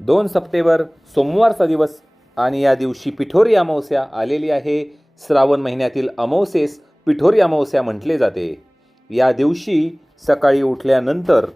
दोन सप्टेंबर सोमवारचा दिवस आणि या दिवशी पिठोरी अमावस्या आलेली आहे. श्रावण महिन्यातील अमावसेस पिठोरी अमावस्या म्हटले जाते. या दिवशी सकाळी उठल्यानंतर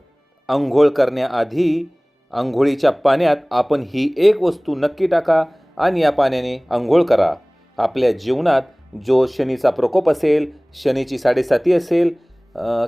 आंघोळ करण्याआधी आंघोळीच्या पाण्यात आपण ही एक वस्तू नक्की टाका आणि या पाण्याने आंघोळ करा. आपल्या जीवनात जो शनीचा प्रकोप असेल शनीची साडेसाती असेल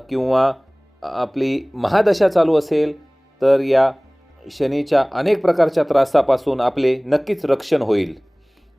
किंवा आपली महादशा चालू असेल तर या शनीच्या अनेक प्रकारच्या त्रासापासून आपले नक्कीच रक्षण होईल.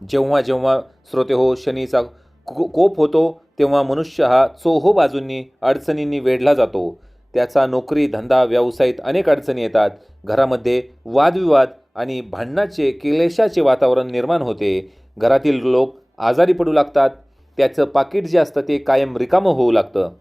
जेव्हा जेव्हा श्रोते हो शनीचा को कोप होतो तेव्हा मनुष्य हा चोहो बाजूंनी अडचणींनी वेढला जातो. त्याचा नोकरी धंदा व्यावसायिक अनेक अडचणी येतात. घरामध्ये वादविवाद आणि भांडणाचे क्लेशाचे वातावरण निर्माण होते. घरातील लोक आजारी पडू लागतात. त्याचं पाकिट जे असतं ते कायम रिकामं होऊ लागतं.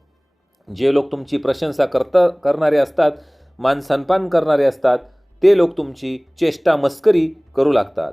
जे लोक तुमची प्रशंसा करता करणारे असतात मान सन्मान करणारे असतात ते लोक तुमची चेष्टा मस्करी करू लागतात.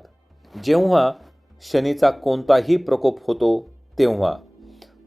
जेव्हा शनीचा कोणताही प्रकोप होतो तेव्हा.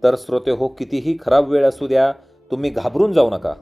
तर श्रोते हो कितीही खराब वेळ असू द्या तुम्ही घाबरून जाऊ नका.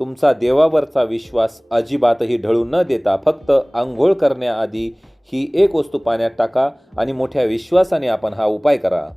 तुमचा देवावरचा विश्वास अजिबातही ढळू न देता फक्त आंघोळ करण्याआधी ही एक वस्तू पाण्यात टाका आणि मोठ्या विश्वासाने आपण हा उपाय करा.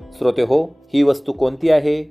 श्रोते हो ही वस्तू कोणती आहे?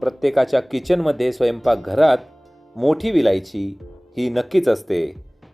प्रत्येकाच्या किचनमध्ये स्वयंपाकघरात मोठी विलायची ही नक्कीच असते.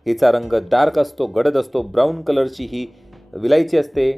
हिचा रंग डार्क असतो गडद असतो ब्राऊन कलरची ही विलायची असते.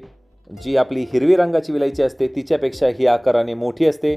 जी आपली हिरवी रंगाची विलायची असते तिच्यापेक्षा ही आकाराने मोठी असते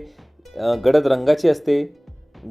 गडद रंगाची असते.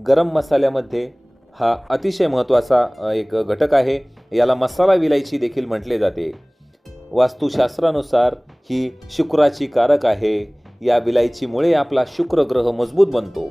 गरम मसाल्यामध्ये हा अतिशय महत्त्वाचा एक घटक आहे. याला मसाला विलायची देखील म्हटले जाते. वास्तुशास्त्रानुसार ही शुक्राची कारक आहे. या विलायचीमुळे आपला शुक्र ग्रह मजबूत बनतो.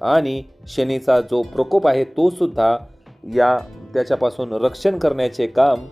आणि शनीचा जो प्रकोप आहे तो सुद्धा या त्याच्यापासून रक्षण करण्याचे काम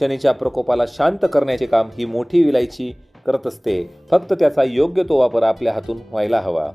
शनीच्या प्रकोपाला शांत करण्याचे काम ही मोठी विलायची करत असते. फक्त त्याचा योग्य तो वापर आपल्या हातून व्हायला हवा.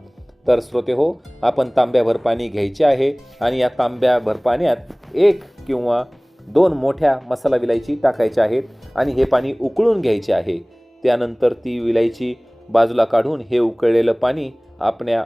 तर श्रोते हो आपण तांब्याभर पाणी घ्यायचे आहे आणि या तांब्याभर पाण्यात एक किंवा दोन मोठ्या मसाला विलायची टाकायच्या आहेत आणि हे पाणी उकळून घ्यायचे आहे. त्यानंतर ती विलायची बाजूला काढून हे उकळलेलं पाणी आपल्या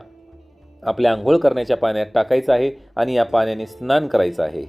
आपल्या आंघोळ करण्याच्या पाण्यात टाकायचं आहे आणि या पाण्याने स्नान करायचं आहे.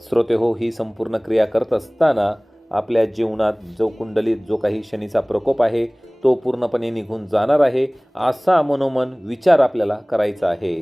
श्रोते हो ही संपूर्ण क्रिया करत असताना आपल्या जीवनात जो कुंडलीत जो काही शनीचा प्रकोप आहे तो पूर्णपणे निघून जाणार आहे असा मनोमन विचार आपल्याला करायचा आहे.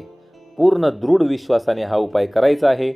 पूर्ण दृढ विश्वासाने हा उपाय करायचा आहे.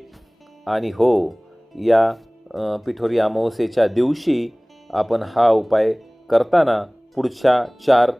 आणि हो या पिठोरी अमावस्येच्या दिवशी आपण हा उपाय करताना पुढच्या चार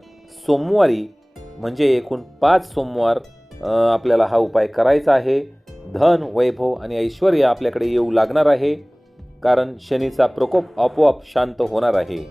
सोमवारी म्हणजे एकूण पाच सोमवार आपल्याला हा उपाय करायचा आहे. धन वैभव आणि ऐश्वर आपल्याकडे येऊ लागणार आहे. कारण शनीचा प्रकोप आपोआप शांत होणार आहे.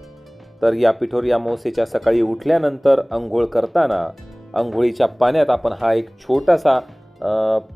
तर या पिठोर या मोसेच्या सकाळी उठल्यानंतर आंघोळ करताना आंघोळीच्या पाण्यात आपण हा एक छोटासा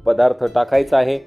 पदार्थ टाकायचा आहे.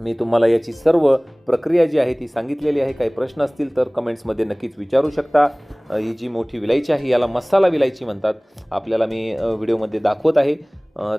मी तुम्हाला याची सर्व प्रक्रिया जी आहे ती सांगितलेली आहे. काही प्रश्न असतील तर कमेंट्समध्ये नक्कीच विचारू शकता. ही जी मोठी विलायची आहे याला मसाला विलायची म्हणतात. आपल्याला मी व्हिडिओमध्ये दाखवत आहे.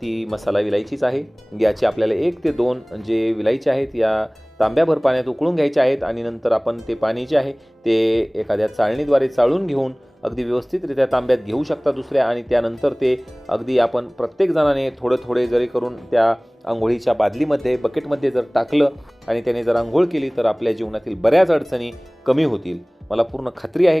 ती मसाला विलायचीच आहे. याची आपल्याला एक ते दोन जे विलायचे आहेत या तांब्याभर पाण्यात उकळून घ्यायचे आहेत आणि नंतर आपण ते पाणी जे आहे ते एखाद्या चाळणीद्वारे चाळून घेऊन अगदी व्यवस्थितरित्या तांब्यात घेऊ शकता दुसऱ्या आणि त्यानंतर ते अगदी आपण प्रत्येक जणाने थोडं थोडे जरी करून त्या आंघोळीच्या बादलीमध्ये बकेटमध्ये जर टाकलं आणि त्याने जर आंघोळ केली तर आपल्या जीवनातील बऱ्याच अडचणी कमी होतील. मला पूर्ण खात्री आहे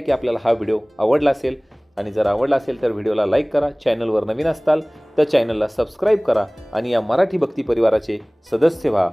की आपल्याला हा व्हिडिओ आवडला असेल आणि जर आवडला असेल तर व्हिडिओला लाईक करा चॅनलवर नवीन असताल तर चॅनलला सबस्क्राईब करा आणि या मराठी भक्ती परिवाराचे सदस्य व्हा.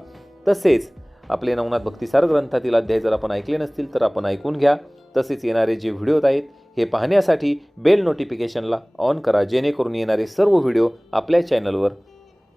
तसेच आपले नवनाथ भक्तिसार ग्रंथातील अध्याय जर आपण ऐकले नसतील तर आपण ऐकून घ्या. तसेच येणारे जे व्हिडिओ आहेत हे पाहण्यासाठी बेल नोटिफिकेशनला ऑन करा जेणेकरून येणारे सर्व व्हिडिओ आपल्या चॅनलवर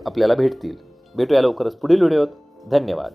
आपल्याला भेटतील. भेटूया लवकरच पुढील व्हिडिओत. धन्यवाद.